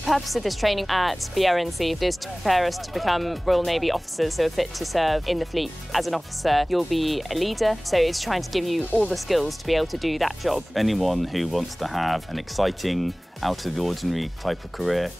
purpose of this training at BRNC is to prepare us to become Royal Navy officers who are fit to serve in the fleet. As an officer, you'll be a leader, so it's trying to give you all the skills to be able to do that job. Anyone who wants to have an exciting, out of the ordinary type of career,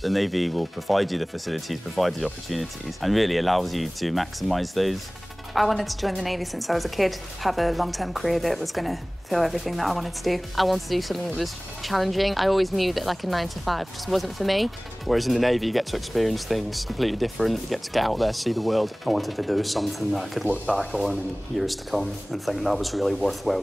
the Navy will provide you the facilities, provide you the opportunities, and really allows you to maximise those. I wanted to join the Navy since I was a kid, have a long-term career that was going to fill everything that I wanted to do. I wanted to do something that was challenging. I always knew that like a nine to five just wasn't for me. Whereas in the Navy, you get to experience things completely different. You get to get out there, see the world. I wanted to do something that I could look back on in years to come and think that was really worthwhile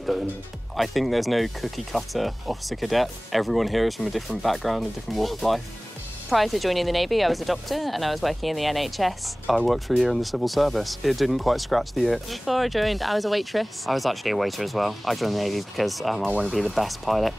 doing. I think there's no cookie cutter officer cadet. Everyone here is from a different background, a different walk of life. Prior to joining the Navy, I was a doctor and I was working in the NHS. I worked for a year in the civil service. It didn't quite scratch the itch. Before I joined, I was a waitress. I was actually a waiter as well. I joined the Navy because um, I want to be the best pilot.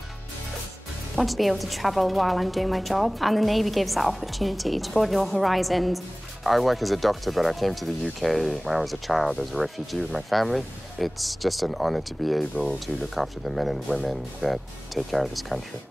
I want to be able to travel while I'm doing my job, and the Navy gives that opportunity to broaden your horizons. I work as a doctor, but I came to the UK when I was a child as a refugee with my family. It's just an honour to be able to look after the men and women that take care of this country.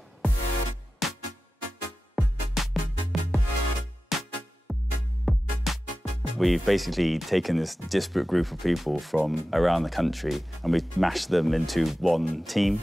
We've basically taken this disparate group of people from around the country and we've mashed them into one team.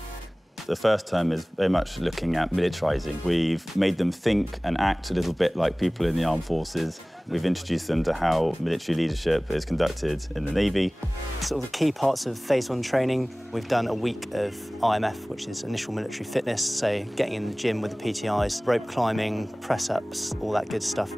The first term is very much looking at militarising. We've made them think and act a little bit like people in the armed forces. We've introduced them to how military leadership is conducted in the Navy. Sort of the key parts of phase one training, we've done a week of IMF, which is initial military fitness, so getting in the gym with the PTIs, rope climbing, press-ups, all that good stuff.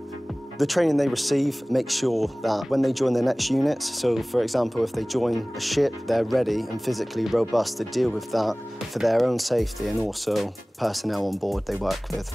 The training they receive makes sure that when they join their next units, so for example, if they join a ship, they're ready and physically robust to deal with that for their own safety and also personnel on board they work with.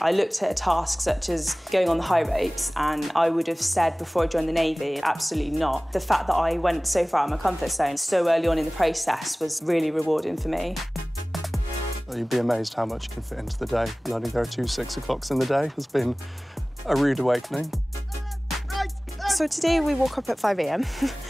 I looked at a task such as going on the high rates and I would have said before I joined the Navy, absolutely not. The fact that I went so far out of my comfort zone so early on in the process was really rewarding for me. You'd be amazed how much you can fit into the day. Learning there are two six o'clocks in the day has been a rude awakening. So today we woke up at 5 a.m.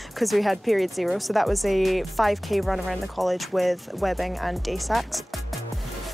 because we had period zero. So that was a 5k run around the college with webbing and day sacks.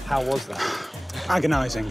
How was that? Agonising.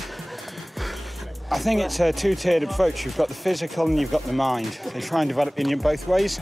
I think it's a two-tiered approach. You've got the physical and you've got the mind. They try and develop in you both ways.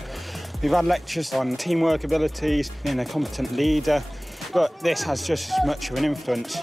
We've had lectures on teamwork abilities, being a competent leader, but this has just as much of an influence.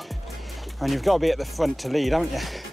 And you've got to be at the front to lead, haven't you?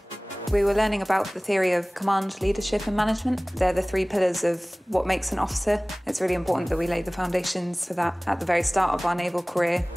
We were learning about the theory of command, leadership and management. They're the three pillars of what makes an officer. It's really important that we lay the foundations for that at the very start of our naval career.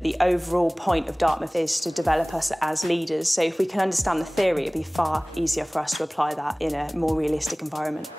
The overall point of Dartmouth is to develop us as leaders, so if we can understand the theory, it'd be far easier for us to apply that in a more realistic environment.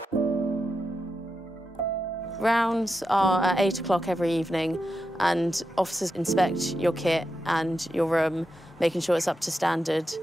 Rounds are at eight o'clock every evening and officers inspect your kit and your room, making sure it's up to standard.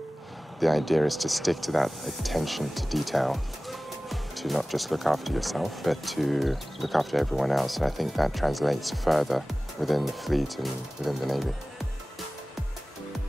The idea is to stick to that attention to detail, to not just look after yourself, but to look after everyone else. And I think that translates further within the fleet and within the Navy.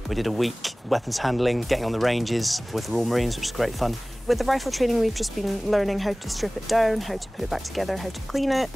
We did a week weapons handling, getting on the ranges with the Royal Marines, which was great fun. With the rifle training, we've just been learning how to strip it down, how to put it back together, how to clean it.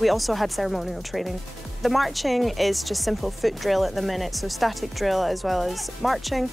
We also had ceremonial training. The marching is just simple foot drill at the minute, so static drill as well as marching.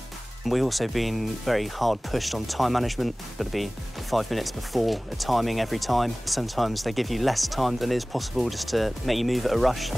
We've also been very hard pushed on time management. Got to be five minutes before a timing every time. Sometimes they give you less time than is possible just to make you move at a rush.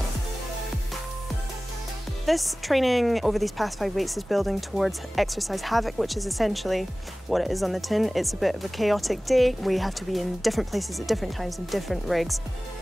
This training over these past five weeks is building towards Exercise Havoc, which is essentially what it is on the tin. It's a bit of a chaotic day. We have to be in different places at different times in different rigs.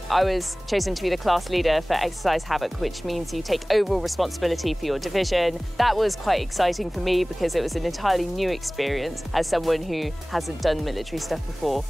I was chosen to be the class leader for Exercise Havoc, which means you take overall responsibility for your division. That was quite exciting for me because it was an entirely new experience as someone who hasn't done military stuff before.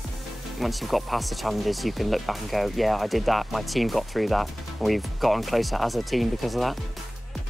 Once you've got past the challenges, you can look back and go, yeah, I did that, my team got through that, and we've gotten closer as a team because of that.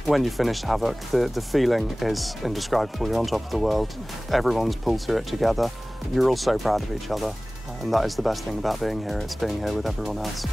When you finish Havoc, the, the feeling is indescribable. You're on top of the world. Everyone's pulled through it together. You're all so proud of each other. And that is the best thing about being here. It's being here with everyone else.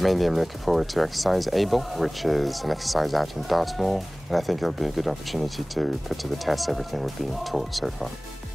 Mainly I'm looking forward to exercise ABLE, which is an exercise out in Dartmoor. And I think it'll be a good opportunity to put to the test everything we've been taught so far.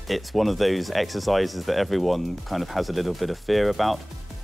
It's one of those exercises that everyone kind of has a little bit of fear about.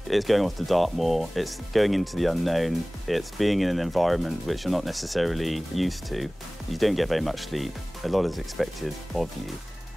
It's going off to Dartmoor, it's going into the unknown, it's being in an environment which you're not necessarily used to. You don't get very much sleep, a lot is expected of you,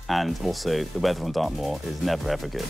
and also the weather on Dartmoor is never ever good.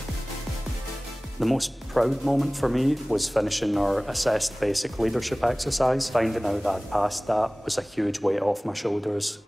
The most proud moment for me was finishing our assessed basic leadership exercise. Finding out that I'd passed that was a huge weight off my shoulders.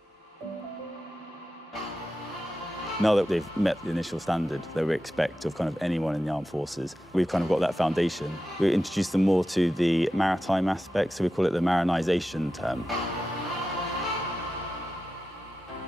Now that they've met the initial standard that we expect of kind of anyone in the armed forces, we've kind of got that foundation. We introduce them more to the maritime aspect, so we call it the marinisation term.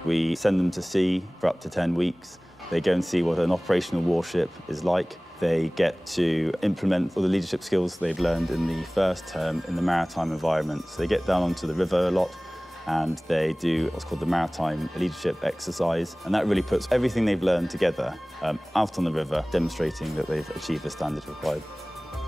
We send them to sea for up to 10 weeks. They go and see what an operational warship is like. They get to implement all the leadership skills they've learned in the first term in the maritime environment. So they get down onto the river a lot, and they do what's called the Maritime Leadership Exercise. And that really puts everything they've learned together um, out on the river, demonstrating that they've achieved the standard required.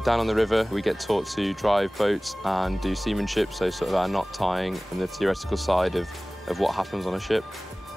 Down on the river, we get taught to drive boats and do seamanship, so sort of our knot tying and the theoretical side of, of what happens on a ship.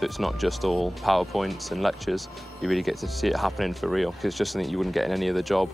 It's not just all PowerPoints and lectures. You really get to see it happening for real, because it's just something you wouldn't get in any other job.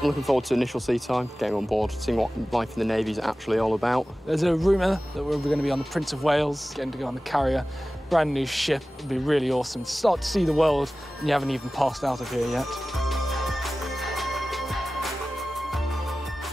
I'm looking forward to initial sea time, getting on board, seeing what life in the Navy is actually all about. There's a rumour that we're going to be on the Prince of Wales, getting to go on the carrier. Brand new ship, it'd be really awesome to start to see the world, and you haven't even passed out of here yet.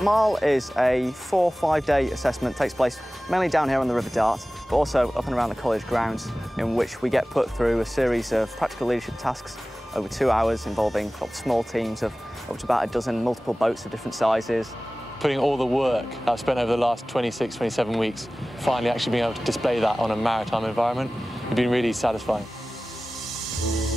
MARL is a four, five day assessment, takes place mainly down here on the River Dart, but also up and around the college grounds, in which we get put through a series of practical leadership tasks over two hours involving small teams of up to about a dozen multiple boats of different sizes. Putting all the work I've spent over the last 26, 27 weeks, finally actually being able to display that on a maritime environment, has been really satisfying.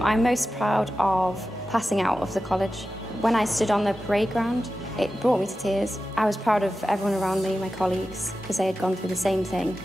I'm most proud of passing out of the college. When I stood on the parade ground, it brought me to tears. I was proud of everyone around me, my colleagues, because they had gone through the same thing.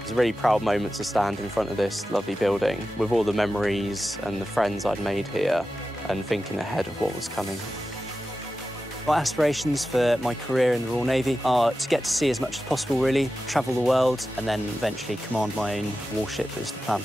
It's a really proud moment to stand in front of this lovely building with all the memories and the friends I'd made here and thinking ahead of what was coming. My aspirations for my career in the Royal Navy are to get to see as much as possible, really, travel the world, and then eventually command my own warship is the plan.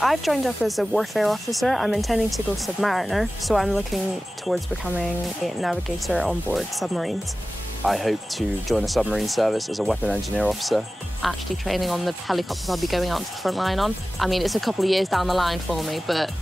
I've joined up as a warfare officer. I'm intending to go submariner, so I'm looking towards becoming a navigator on board submarines. I hope to join the submarine service as a weapon engineer officer. Actually training on the helicopters I'll be going out to the front line on. I mean, it's a couple of years down the line for me, but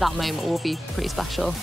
that moment will be pretty special.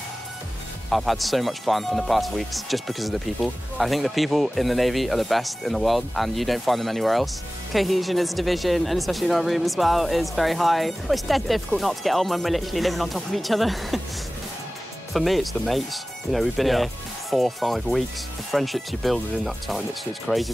I've had so much fun in the past weeks just because of the people. I think the people in the Navy are the best in the world and you don't find them anywhere else. Cohesion as a division, and especially in our room as well, is very high. Well, it's dead difficult not to get on when we're literally living on top of each other. For me, it's the mates. You know, we've been yeah. here four or five weeks. The friendships you build within that time, it's, it's crazy.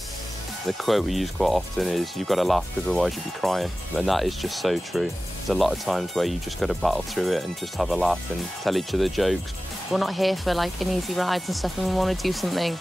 The quote we use quite often is, you've got to laugh because otherwise you'd be crying. And that is just so true. There's a lot of times where you just got to battle through it and just have a laugh and tell each other jokes. We're not here for like an easy rides and stuff and we want to do something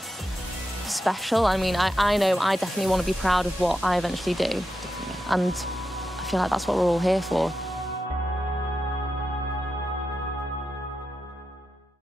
special. I mean, I, I know I definitely want to be proud of what I eventually do. And I feel like that's what we're all here for.